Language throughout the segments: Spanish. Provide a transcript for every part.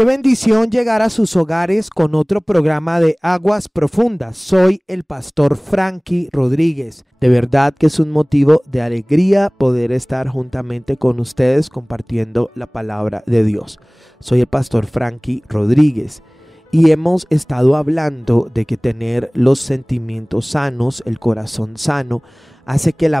Qué bendición llegar a sus hogares con otro programa de Aguas Profundas. Soy el pastor Frankie Rodríguez. De verdad que es un motivo de alegría poder estar juntamente con ustedes compartiendo la palabra de Dios. Soy el pastor Frankie Rodríguez y hemos estado hablando de que tener los sentimientos sanos, el corazón sano, hace que la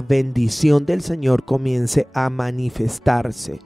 bendición del Señor comience a manifestarse.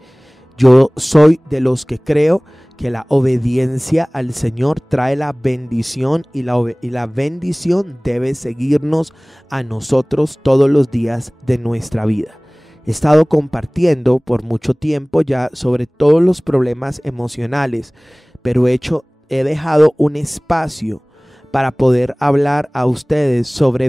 Yo soy de los que creo la obediencia al Señor trae la bendición y la, y la, bendición debe seguirnos a nosotros todos los días de nuestra vida. He estado compartiendo por mucho tiempo ya sobre todos los problemas emocionales, pero he, hecho, he dejado un espacio para poder hablar a ustedes sobre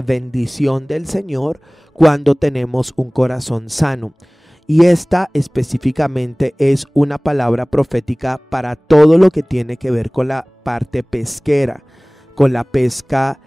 bendición del Señor cuando tenemos un corazón sano. Y esta específicamente es una palabra profética para todo lo que tiene que ver con la parte pesquera, con la pesca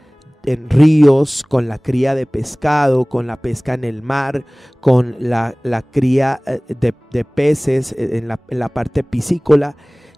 en ríos, con la cría de pescado, con la pesca en el mar, con la, cría eh, de, peces eh, en la, en la parte piscícola.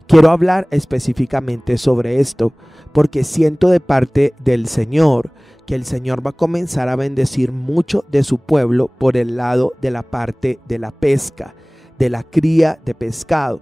Quiero hablar específicamente sobre esto porque siento de parte del Señor que el Señor va a comenzar a bendecir mucho de su pueblo por el lado de la parte de la pesca, de la cría de pescado.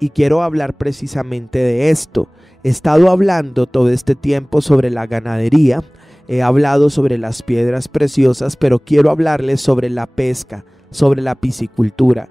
Y quiero hablar precisamente de esto. He estado hablando todo este tiempo sobre la ganadería, he hablado sobre las piedras preciosas, pero quiero hablarles sobre la pesca, sobre la piscicultura.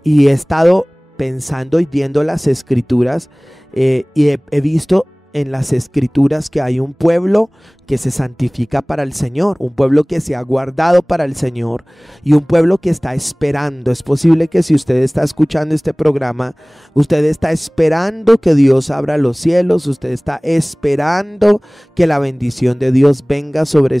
Y he estado pensando y viendo las escrituras eh, y he visto en las escrituras que hay un pueblo que se santifica para el Señor, un pueblo que se ha guardado para el Señor y un pueblo que está esperando. Es posible que si usted está escuchando este programa, usted está esperando que Dios abra los cielos, usted está esperando que la bendición de Dios venga sobre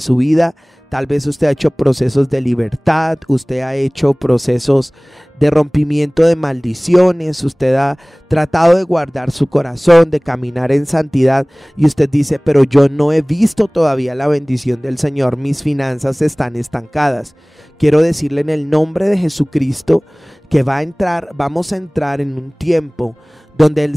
su vida Tal vez usted ha hecho procesos de libertad, usted ha hecho procesos de rompimiento de maldiciones, usted ha tratado de guardar su corazón, de caminar en santidad y usted dice, pero yo no he visto todavía la bendición del Señor, mis finanzas están estancadas. Quiero decirle en el nombre de Jesucristo que va a entrar, vamos a entrar en un tiempo donde el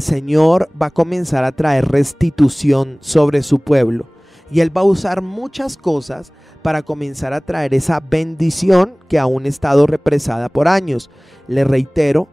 Señor va a comenzar a traer restitución sobre su pueblo y Él va a usar muchas cosas para comenzar a traer esa bendición que aún ha estado represada por años. Le reitero,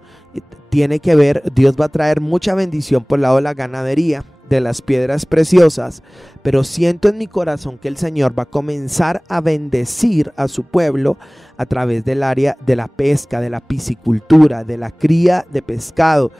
tiene que ver, Dios va a traer mucha bendición por el lado de la ganadería, de las piedras preciosas, pero siento en mi corazón que el Señor va a comenzar a bendecir a su pueblo a través del área de la pesca, de la piscicultura, de la cría de pescado,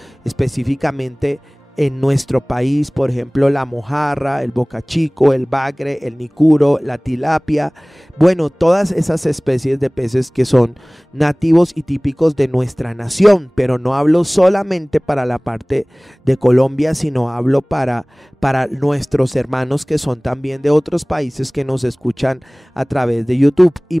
específicamente en nuestro país, por ejemplo, la mojarra, el bocachico, el bagre, el nicuro, la tilapia, bueno, todas esas especies de peces que son nativos y típicos de nuestra nación, pero no hablo solamente para la parte de Colombia, sino hablo para, para nuestros hermanos que son también de otros países que nos escuchan a través de YouTube. Y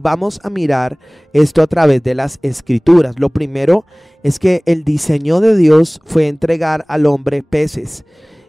vamos a mirar esto a través de las escrituras. Lo primero es que el diseño de Dios fue entregar al hombre peces.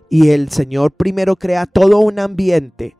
Y el Señor primero crea todo un ambiente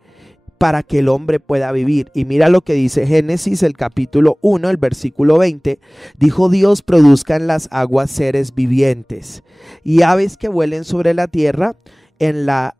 para que el hombre pueda vivir. Y mira lo que dice Génesis, el capítulo 1, el versículo 20. Dijo Dios, produzcan las aguas seres vivientes y aves que vuelen sobre la tierra en la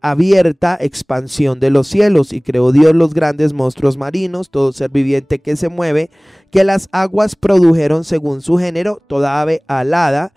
abierta expansión de los cielos y creó Dios los grandes monstruos marinos, todo ser viviente que se mueve, que las aguas produjeron según su género, toda ave alada,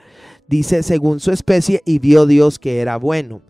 dice según su especie, y vio Dios que era bueno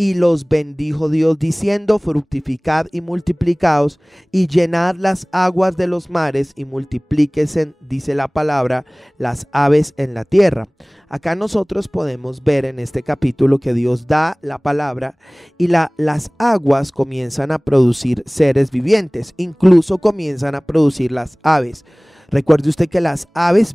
y los bendijo Dios diciendo, fructificad y multiplicaos y llenad las aguas de los mares y multiplíquese, dice la palabra, las aves en la tierra. Acá nosotros podemos ver en este capítulo que Dios da la palabra y la, las aguas comienzan a producir seres vivientes, incluso comienzan a producir las aves. Recuerde usted que las aves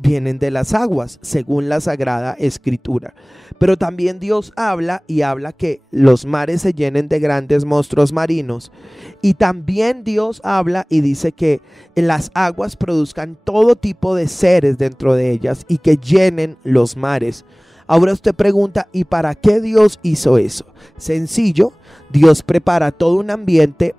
vienen de las aguas, según la Sagrada Escritura. Pero también Dios habla y habla que los mares se llenen de grandes monstruos marinos. Y también Dios habla y dice que las aguas produzcan todo tipo de seres dentro de ellas y que llenen los mares. Ahora usted pregunta, ¿y para qué Dios hizo eso? Sencillo, Dios prepara todo un ambiente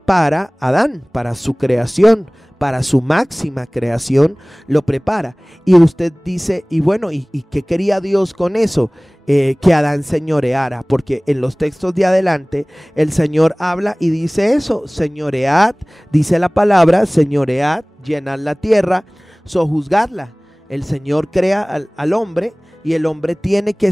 para Adán, para su creación, para su máxima creación, lo prepara. Y usted dice, y bueno, ¿y, qué quería Dios con eso? Eh, que Adán señoreara, porque en los textos de adelante el Señor habla y dice eso, señoread, dice la palabra, señoread, llenad la tierra, sojuzgadla. El Señor crea al, al hombre y el hombre tiene que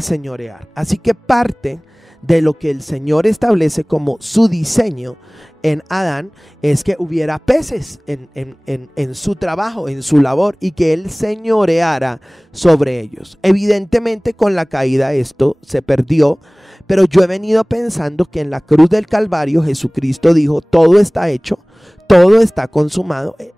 señorear. Así que parte de lo que el Señor establece como su diseño en Adán es que hubiera peces en, en, su trabajo, en su labor, y que Él señoreara sobre ellos. Evidentemente con la caída esto se perdió, pero yo he venido pensando que en la cruz del Calvario Jesucristo dijo, todo está hecho, todo está consumado. Eh,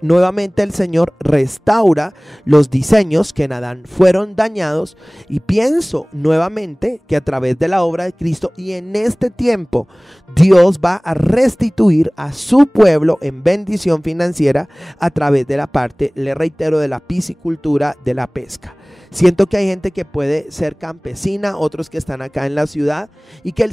nuevamente el Señor restaura los diseños que en Adán fueron dañados y pienso nuevamente que a través de la obra de Cristo y en este tiempo Dios va a restituir a su pueblo en bendición financiera a través de la parte, le reitero, de la piscicultura, de la pesca. Siento que hay gente que puede ser campesina, otros que están acá en la ciudad y que el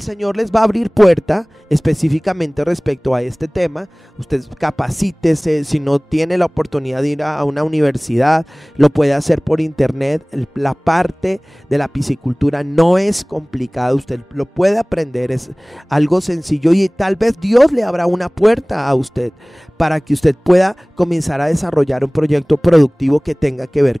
Señor les va a abrir puerta específicamente respecto a este tema. Usted capacítese, si no tiene la oportunidad de ir a una universidad, lo puede hacer por internet. La parte de la piscicultura no es complicada, usted lo puede aprender, es algo sencillo y tal vez Dios le abra una puerta a usted para que usted pueda comenzar a desarrollar un proyecto productivo que tenga que ver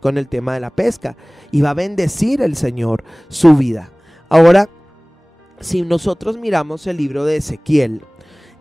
con el tema de la pesca. Y va a bendecir el Señor su vida. Ahora, si nosotros miramos el libro de Ezequiel,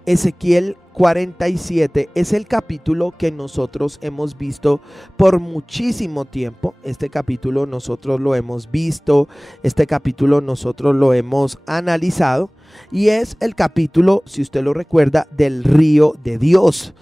Ezequiel 47 es el capítulo que nosotros hemos visto por muchísimo tiempo. Este capítulo nosotros lo hemos visto, este capítulo nosotros lo hemos analizado y es el capítulo, si usted lo recuerda, del río de Dios.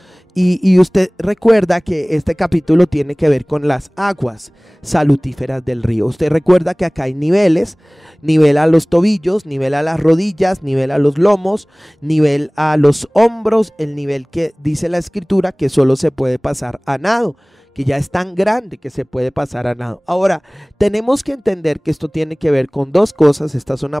Y, usted recuerda que este capítulo tiene que ver con las aguas salutíferas del río. Usted recuerda que acá hay niveles, nivel a los tobillos, nivel a las rodillas, nivel a los lomos, nivel a los hombros, el nivel que dice la escritura que solo se puede pasar a nado que ya es tan grande que se puede pasar a nado. Ahora, tenemos que entender que esto tiene que ver con dos cosas. Esta es una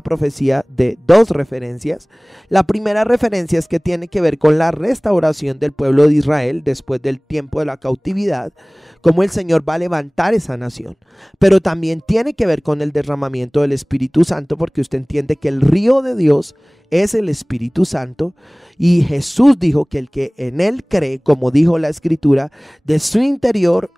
profecía de dos referencias. La primera referencia es que tiene que ver con la restauración del pueblo de Israel después del tiempo de la cautividad, cómo el Señor va a levantar esa nación. Pero también tiene que ver con el derramamiento del Espíritu Santo, porque usted entiende que el río de Dios es el Espíritu Santo. Y Jesús dijo que el que en él cree, como dijo la escritura, de su interior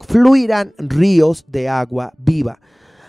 fluirán ríos de agua viva.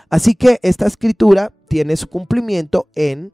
Así que esta escritura tiene su cumplimiento en,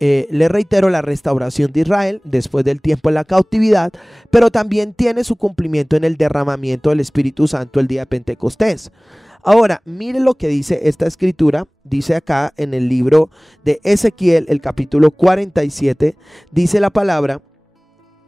eh, le reitero, la restauración de Israel después del tiempo de la cautividad, pero también tiene su cumplimiento en el derramamiento del Espíritu Santo el día de Pentecostés. Ahora, mire lo que dice esta escritura, dice acá en el libro de Ezequiel, el capítulo 47, dice la palabra,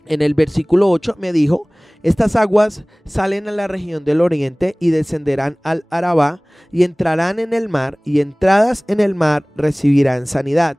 en el versículo 8 me dijo, estas aguas salen a la región del oriente y descenderán al Arabá y entrarán en el mar y entradas en el mar recibirán sanidad.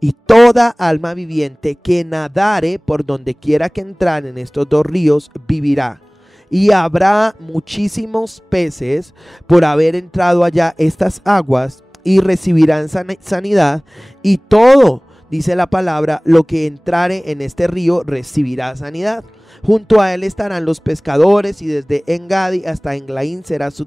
Y toda alma viviente que nadare por donde quiera que entrar en estos dos ríos vivirá y habrá muchísimos peces por haber entrado allá estas aguas y recibirán sanidad y todo, dice la palabra, lo que entrare en este río recibirá sanidad. Junto a él estarán los pescadores y desde Engadi hasta Englaín será su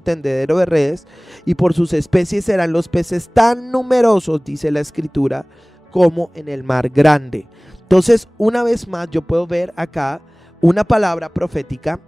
tendedero de redes y por sus especies serán los peces tan numerosos, dice la escritura, como en el mar grande. Entonces, una vez más, yo puedo ver acá una palabra profética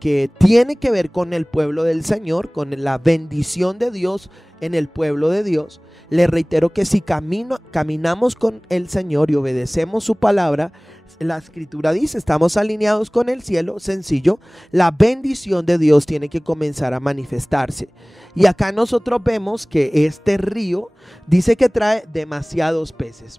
que, tiene que ver con el pueblo del Señor, con la bendición de Dios en el pueblo de Dios. Le reitero que si camino, caminamos con el Señor y obedecemos su palabra, la escritura dice, estamos alineados con el cielo, sencillo, la bendición de Dios tiene que comenzar a manifestarse. Y acá nosotros vemos que este río dice que trae demasiados peces,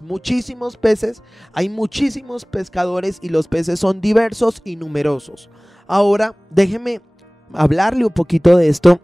muchísimos peces, hay muchísimos pescadores y los peces son diversos y numerosos. Ahora, déjeme hablarle un poquito de esto.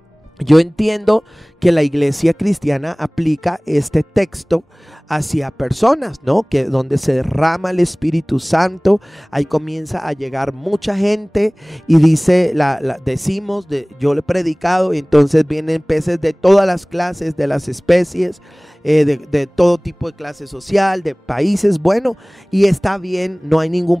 Yo entiendo que la iglesia cristiana aplica este texto hacia personas, ¿no? Que donde se derrama el Espíritu Santo, ahí comienza a llegar mucha gente y dice, la, decimos, de, yo le he predicado, y entonces vienen peces de todas las clases, de las especies, eh, de, todo tipo de clase social, de países, bueno, y está bien, no hay ningún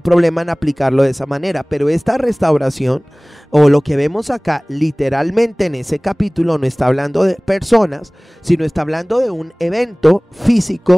problema en aplicarlo de esa manera, pero esta restauración o lo que vemos acá literalmente en ese capítulo no está hablando de personas, sino está hablando de un evento físico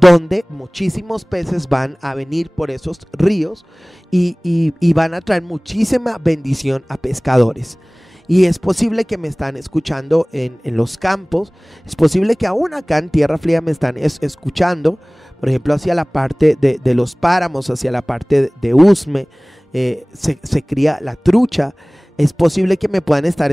donde muchísimos peces van a venir por esos ríos y, van a traer muchísima bendición a pescadores. Y es posible que me están escuchando en, los campos, es posible que aún acá en Tierra Fría me están escuchando, por ejemplo, hacia la parte de, los páramos, hacia la parte de Usme, eh, se, cría la trucha. Es posible que me puedan estar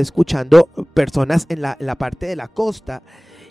escuchando personas en la parte de la costa.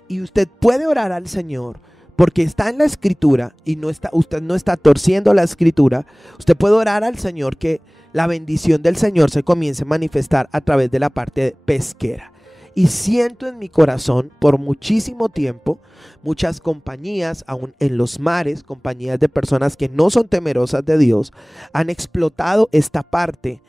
Y usted puede orar al Señor porque está en la escritura y no está, usted no está torciendo la escritura. Usted puede orar al Señor que la bendición del Señor se comience a manifestar a través de la parte pesquera. Y siento en mi corazón por muchísimo tiempo muchas compañías, aún en los mares, compañías de personas que no son temerosas de Dios, han explotado esta parte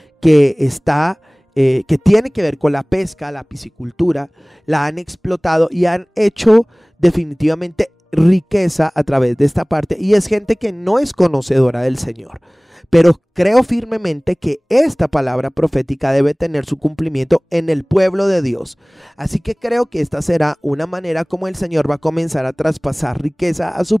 que está, eh, que tiene que ver con la pesca, la piscicultura, la han explotado y han hecho definitivamente riqueza a través de esta parte. Y es gente que no es conocedora del Señor. Pero creo firmemente que esta palabra profética debe tener su cumplimiento en el pueblo de Dios. Así que creo que esta será una manera como el Señor va a comenzar a traspasar riqueza a su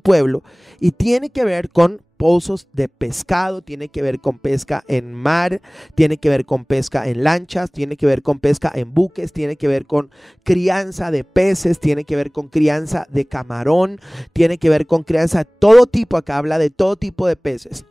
pueblo y tiene que ver con pozos de pescado, tiene que ver con pesca en mar, tiene que ver con pesca en lanchas, tiene que ver con pesca en buques, tiene que ver con crianza de peces, tiene que ver con crianza de camarón, tiene que ver con crianza de todo tipo, acá habla de todo tipo de peces.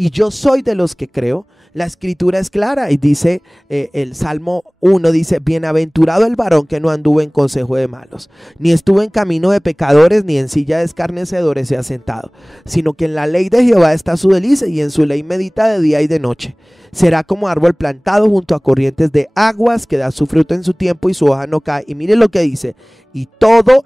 Y yo soy de los que creo. La escritura es clara y dice eh, el Salmo 1, dice, bienaventurado el varón que no anduvo en consejo de malos, ni estuvo en camino de pecadores, ni en silla de escarnecedores se ha sentado, sino que en la ley de Jehová está su delicia y en su ley medita de día y de noche. Será como árbol plantado junto a corrientes de aguas que da su fruto en su tiempo y su hoja no cae. Y mire lo que dice, y todo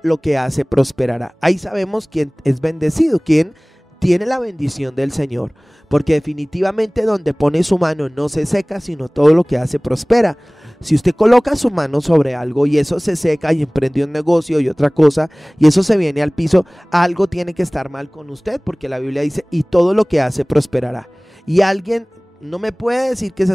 lo que hace prosperará. Ahí sabemos quién es bendecido, quién tiene la bendición del Señor porque definitivamente donde pone su mano no se seca, sino todo lo que hace prospera. Si usted coloca su mano sobre algo y eso se seca y emprende un negocio y otra cosa y eso se viene al piso, algo tiene que estar mal con usted porque la Biblia dice, y todo lo que hace prosperará. Y alguien no me puede decir que esa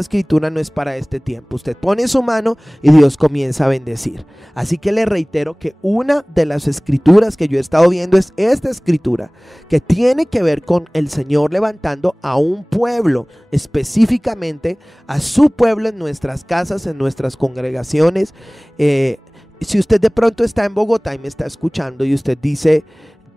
escritura no es para este tiempo. Usted pone su mano y Dios comienza a bendecir. Así que le reitero que una de las escrituras que yo he estado viendo es esta escritura, que tiene que ver con el Señor levantando a un pueblo, específicamente a su pueblo en nuestras casas, en nuestras congregaciones. Eh, si usted de pronto está en Bogotá y me está escuchando y usted dice,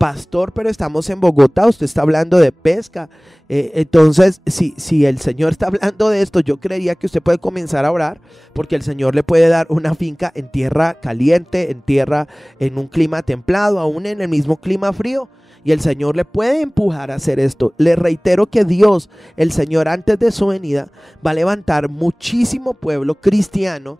pastor, pero estamos en Bogotá, usted está hablando de pesca. Eh, entonces, si, si el Señor está hablando de esto, yo creería que usted puede comenzar a orar, porque el Señor le puede dar una finca en tierra caliente, en tierra, en un clima templado, aún en el mismo clima frío. Y el Señor le puede empujar a hacer esto. Le reitero que Dios, el Señor, antes de su venida, va a levantar muchísimo pueblo cristiano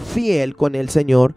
fiel con el Señor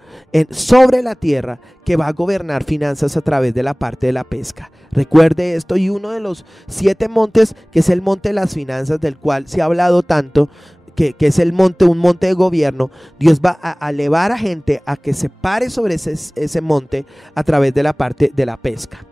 sobre la tierra que va a gobernar finanzas a través de la parte de la pesca. Recuerde esto y uno de los siete montes, que es el monte de las finanzas, del cual se ha hablado tanto, que, es el monte, un monte de gobierno, Dios va a, elevar a gente a que se pare sobre ese, ese monte a través de la parte de la pesca.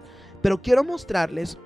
Pero quiero mostrarles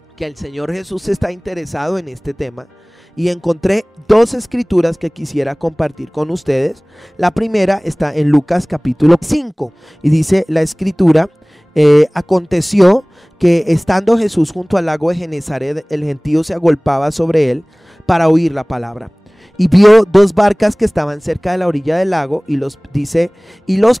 que el Señor Jesús está interesado en este tema y encontré dos escrituras que quisiera compartir con ustedes. La primera está en Lucas capítulo 5 y dice la escritura, eh, aconteció que estando Jesús junto al lago de Genezaret, el gentío se agolpaba sobre él para oír la palabra. Y vio dos barcas que estaban cerca de la orilla del lago y los dice, y los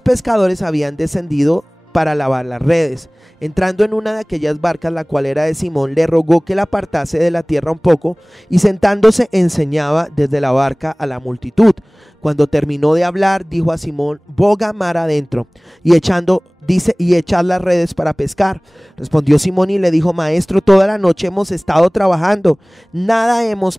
pescadores habían descendido para lavar las redes. Entrando en una de aquellas barcas, la cual era de Simón, le rogó que la apartase de la tierra un poco y sentándose enseñaba desde la barca a la multitud. Cuando terminó de hablar, dijo a Simón, boga mar adentro y echando, dice, y echad las redes para pescar. Respondió Simón y le dijo, maestro, toda la noche hemos estado trabajando, nada hemos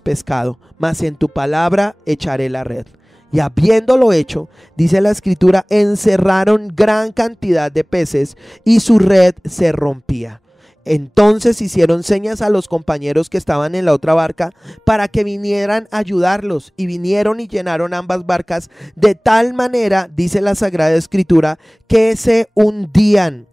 pescado, mas en tu palabra echaré la red. Y habiéndolo hecho, dice la escritura, encerraron gran cantidad de peces y su red se rompía. Entonces hicieron señas a los compañeros que estaban en la otra barca para que vinieran a ayudarlos y vinieron y llenaron ambas barcas de tal manera, dice la Sagrada Escritura, que se hundían.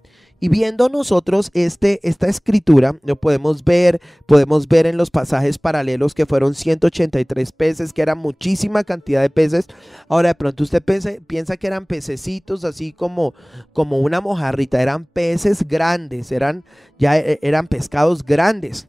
Y viendo nosotros este, esta escritura, lo podemos ver, podemos ver en los pasajes paralelos que fueron 183 peces, que era muchísima cantidad de peces. Ahora de pronto usted piensa, que eran pececitos así como, como una mojarrita, eran peces grandes, eran, ya e, eran pescados grandes.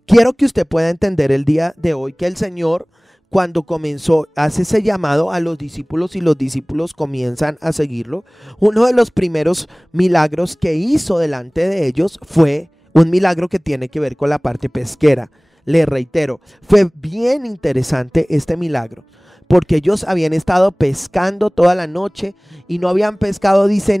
Quiero que usted pueda entender el día de hoy que el Señor cuando comenzó, hace ese llamado a los discípulos y los discípulos comienzan a seguirlo, uno de los primeros milagros que hizo delante de ellos fue un milagro que tiene que ver con la parte pesquera. Le reitero, fue bien interesante este milagro, porque ellos habían estado pescando toda la noche y no habían pescado, dice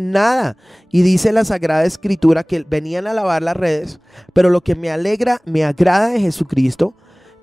nada. Y dice la Sagrada Escritura que venían a lavar las redes, pero lo que me alegra, me agrada de Jesucristo,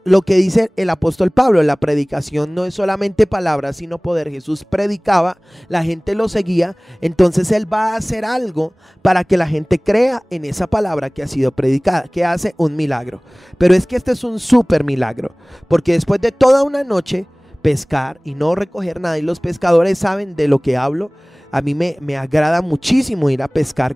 lo que dice el apóstol Pablo, la predicación no es solamente palabras, sino poder. Jesús predicaba, la gente lo seguía, entonces Él va a hacer algo para que la gente crea en esa palabra que ha sido predicada, que hace un milagro. Pero es que este es un súper milagro, porque después de toda una noche pescar y no recoger nada, y los pescadores saben de lo que hablo, a mí me, me, agrada muchísimo ir a pescar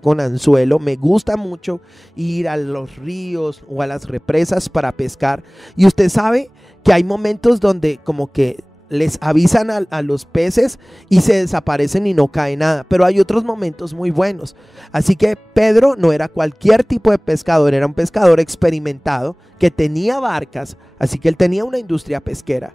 con anzuelo. Me gusta mucho ir a los ríos o a las represas para pescar. Y usted sabe que hay momentos donde como que les avisan a, a, los peces y se desaparecen y no cae nada. Pero hay otros momentos muy buenos. Así que Pedro no era cualquier tipo de pescador, era un pescador experimentado que tenía barcas, así que él tenía una industria pesquera.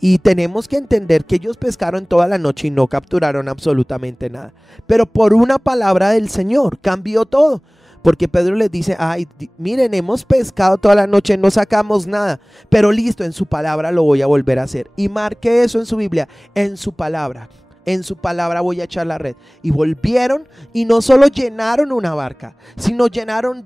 Y tenemos que entender que ellos pescaron toda la noche y no capturaron absolutamente nada. Pero por una palabra del Señor cambió todo. Porque Pedro les dice, ay, miren, hemos pescado toda la noche, no sacamos nada. Pero listo, en su palabra lo voy a volver a hacer. Y marque eso en su Biblia, en su palabra en su palabra voy a echar la red. Y volvieron y no solo llenaron una barca, sino llenaron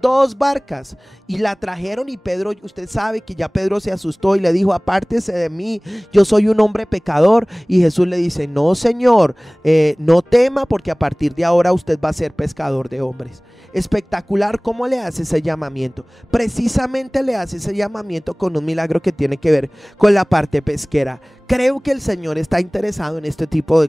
dos barcas y la trajeron y Pedro, usted sabe que ya Pedro se asustó y le dijo, apártese de mí, yo soy un hombre pecador. Y Jesús le dice, no señor, eh, no tema porque a partir de ahora usted va a ser pescador de hombres. Espectacular cómo le hace ese llamamiento. Precisamente le hace ese llamamiento con un milagro que tiene que ver con la parte pesquera. Creo que el Señor está interesado en este tipo de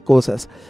cosas.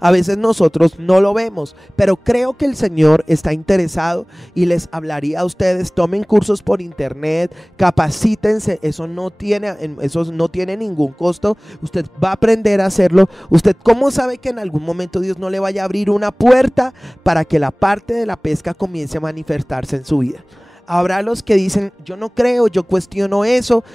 A veces nosotros no lo vemos, pero creo que el Señor está interesado y les hablaría a ustedes, tomen cursos por internet, capacítense, eso no tiene eso no tiene ningún costo. Usted va a aprender a hacerlo. Usted cómo sabe que en algún momento Dios no le vaya a abrir una puerta para que la parte de la pesca comience a manifestarse en su vida. Habrá los que dicen, yo no creo, yo cuestiono eso.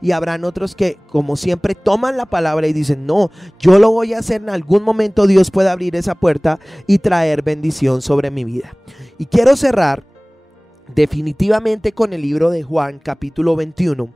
Y habrán otros que, como siempre, toman la palabra y dicen, no, yo lo voy a hacer. En algún momento Dios puede abrir esa puerta y traer bendición sobre mi vida. Y quiero cerrar definitivamente con el libro de Juan capítulo 21.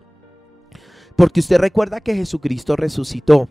Porque usted recuerda que Jesucristo resucitó.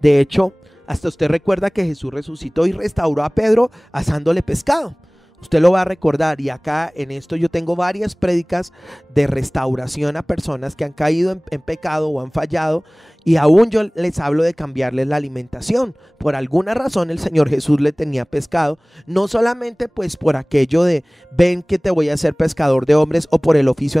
De hecho, hasta usted recuerda que Jesús resucitó y restauró a Pedro asándole pescado. Usted lo va a recordar y acá en esto yo tengo varias prédicas de restauración a personas que han caído en, en, pecado o han fallado y aún yo les hablo de cambiarles la alimentación. Por alguna razón el Señor Jesús le tenía pescado, no solamente pues por aquello de ven que te voy a hacer pescador de hombres o por el oficio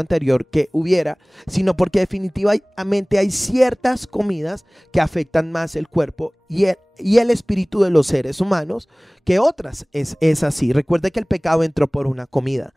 anterior que hubiera, sino porque definitivamente hay ciertas comidas que afectan más el cuerpo y el, y el espíritu de los seres humanos que otras. Es, es así. Recuerde que el pecado entró por una comida.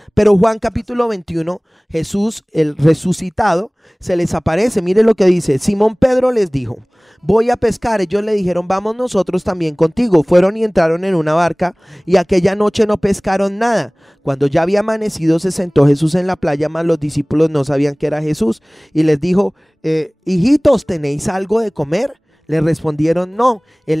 Pero Juan capítulo 21, Jesús, el resucitado, se les aparece. Mire lo que dice. Simón Pedro les dijo, voy a pescar. Ellos le dijeron, vamos nosotros también contigo. Fueron y entraron en una barca y aquella noche no pescaron nada. Cuando ya había amanecido se sentó Jesús en la playa, mas los discípulos no sabían que era Jesús. Y les dijo, eh, hijitos, ¿tenéis algo de comer? Le respondieron, no. Él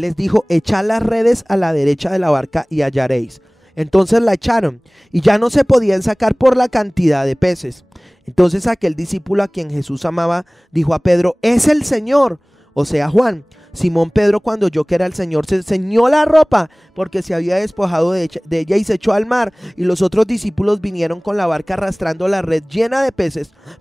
les dijo, echad las redes a la derecha de la barca y hallaréis. Entonces la echaron y ya no se podían sacar por la cantidad de peces. Entonces aquel discípulo a quien Jesús amaba dijo a Pedro, es el Señor, o sea Juan. Simón Pedro cuando oyó que era el Señor se ceñó la ropa porque se había despojado de, ella y se echó al mar. Y los otros discípulos vinieron con la barca arrastrando la red llena de peces,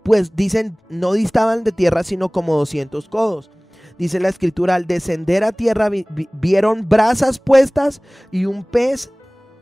pues dicen no distaban de tierra sino como 200 codos. Dice la escritura, al descender a tierra vieron brasas puestas y un pez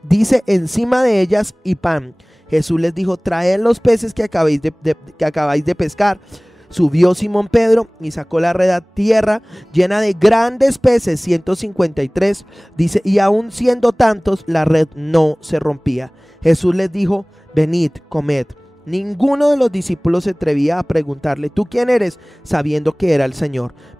dice encima de ellas y pan. Jesús les dijo, traed los peces que acabáis de, que acabáis de pescar. Subió Simón Pedro y sacó la red a tierra llena de grandes peces, 153. Dice, y aún siendo tantos, la red no se rompía. Jesús les dijo, venid, comed. Ninguno de los discípulos se atrevía a preguntarle, ¿tú quién eres? sabiendo que era el Señor.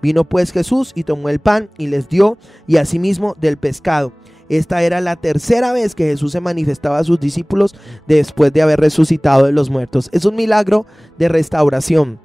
Vino pues Jesús y tomó el pan y les dio, y asimismo del pescado. Esta era la tercera vez que Jesús se manifestaba a sus discípulos después de haber resucitado de los muertos. Es un milagro de restauración.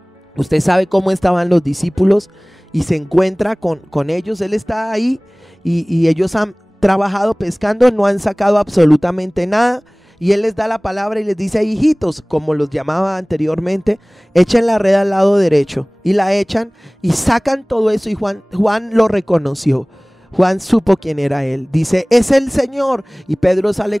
Usted sabe cómo estaban los discípulos y se encuentra con, con ellos. Él está ahí y, y ellos han trabajado pescando, no han sacado absolutamente nada y él les da la palabra y les dice, hijitos, como los llamaba anteriormente, echen la red al lado derecho. Y la echan y sacan todo eso y Juan, Juan lo reconoció. Juan supo quién era él. Dice, es el Señor. Y Pedro sale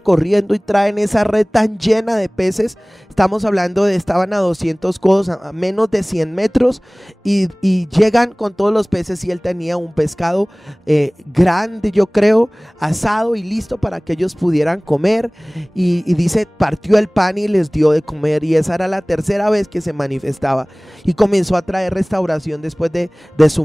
corriendo y traen esa red tan llena de peces. Estamos hablando de, estaban a 200 codos, a menos de 100 metros. Y, llegan con todos los peces y él tenía un pescado eh, grande, yo creo, asado y listo para que ellos pudieran comer. Y, dice, partió el pan y les dio de comer. Y esa era la tercera vez que se manifestaba. Y comenzó a traer restauración después de, de su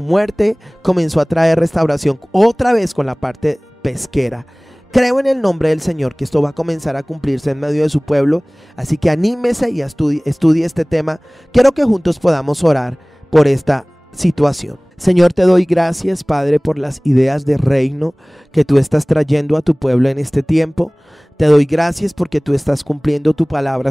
muerte. Comenzó a traer restauración otra vez con la parte pesquera. Creo en el nombre del Señor que esto va a comenzar a cumplirse en medio de su pueblo, así que anímese y estudie, estudie este tema. Quiero que juntos podamos orar por esta situación. Señor, te doy gracias, Padre, por las ideas de reino que tú estás trayendo a tu pueblo en este tiempo. Te doy gracias porque tú estás cumpliendo tu palabra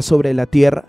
sobre la tierra.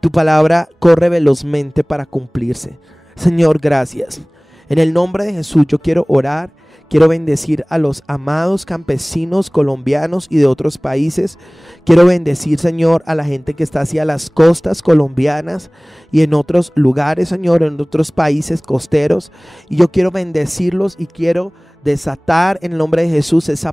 Tu palabra corre velozmente para cumplirse. Señor, gracias. En el nombre de Jesús yo quiero orar Quiero bendecir a los amados campesinos colombianos y de otros países. Quiero bendecir, Señor, a la gente que está hacia las costas colombianas y en otros lugares, Señor, en otros países costeros. Y yo quiero bendecirlos y quiero desatar en el nombre de Jesús esa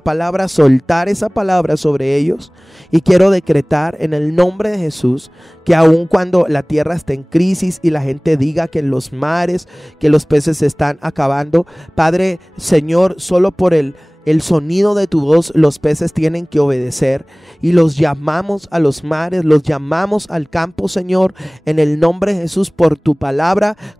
palabra, soltar esa palabra sobre ellos. Y quiero decretar en el nombre de Jesús que aun cuando la tierra esté en crisis y la gente diga que los mares, que los peces se están acabando, Padre Señor, solo por el el sonido de tu voz los peces tienen que obedecer y los llamamos a los mares, los llamamos al campo, Señor, en el nombre de Jesús, por tu palabra,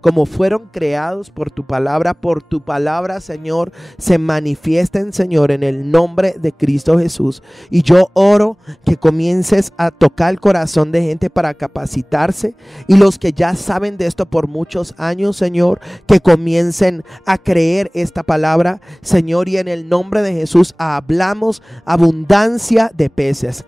como fueron creados por tu palabra, por tu palabra, Señor, se manifiesten, Señor, en el nombre de Cristo Jesús. Y yo oro que comiences a tocar el corazón de gente para capacitarse y los que ya saben de esto por muchos años, Señor, que comiencen a creer esta palabra, Señor, y en el nombre de Jesús hablamos abundancia de peces,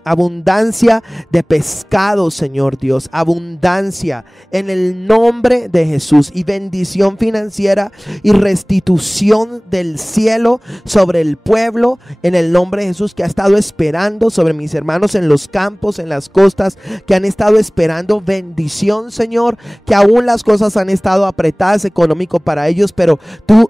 abundancia de pescado, Señor Dios, abundancia en el nombre de Jesús y bendición financiera y restitución del cielo sobre el pueblo en el nombre de Jesús que ha estado esperando sobre mis hermanos en los campos, en las costas, que han estado esperando bendición, Señor, que aún las cosas han estado apretadas económico para ellos, pero tú,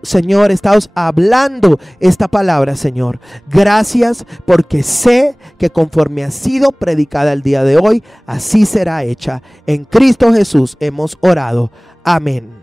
Señor, estás hablando esta Señor. Gracias porque sé que conforme ha sido predicada el día de hoy, así será hecha. En Cristo Jesús hemos orado. Amén.